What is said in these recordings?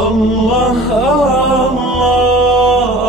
Allah Allah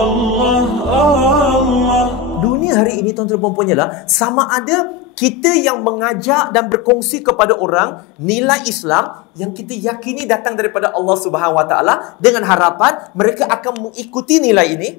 Allah Allah Dunia hari ini tuan-tuan dan puan ialah sama ada kita yang mengajak dan berkongsi kepada orang nilai Islam yang kita yakini datang daripada Allah Subhanahu Wa Taala dengan harapan mereka akan mengikuti nilai ini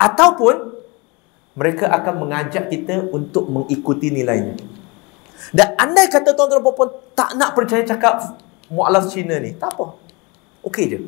ataupun mereka akan mengajak kita untuk mengikuti nilainya. Dan andai kata tuan-tuan dan puan tak nak percaya cakap mualaf Cina ni, tak apa. Okey je.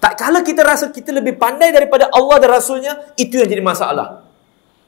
Tak kala kita rasa kita lebih pandai daripada Allah dan Rasulnya, itu yang jadi masalah.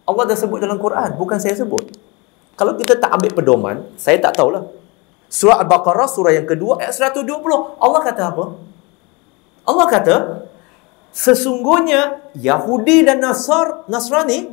Allah dah sebut dalam Quran, bukan saya sebut. Kalau kita tak ambil pedoman, saya tak tahulah. Surah Al-Baqarah, surah yang kedua, ayat 120. Allah kata apa? Allah kata, sesungguhnya Yahudi dan Nasar, Nasrani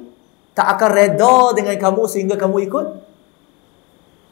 tak akan reda dengan kamu sehingga kamu ikut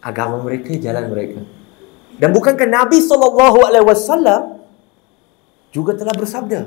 agama mereka, jalan mereka. Dan bukankah Nabi SAW juga telah bersabda,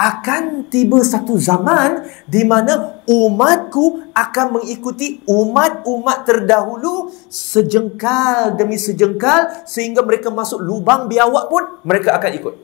akan tiba satu zaman di mana umatku akan mengikuti umat-umat terdahulu sejengkal demi sejengkal sehingga mereka masuk lubang biawak pun mereka akan ikut.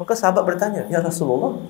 Maka sahabat bertanya, Ya Rasulullah,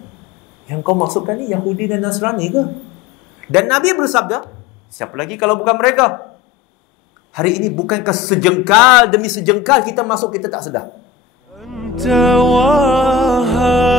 yang kau maksudkan ni Yahudi dan Nasrani ke? Dan Nabi bersabda, siapa lagi kalau bukan mereka? Hari ini bukankah sejengkal demi sejengkal kita masuk kita tak sedar. Anta wahabul